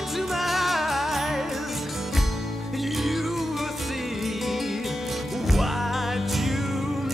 into my eyes, you will see what you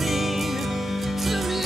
mean to me.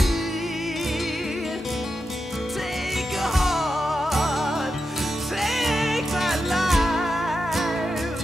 Take a heart, take my life.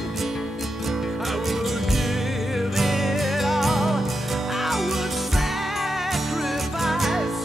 I would give it all, I would sacrifice.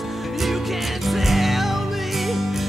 You can't tell me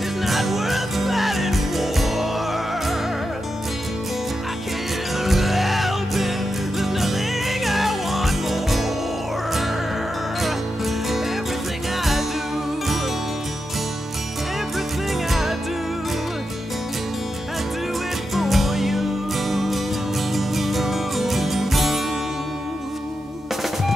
it's not worth.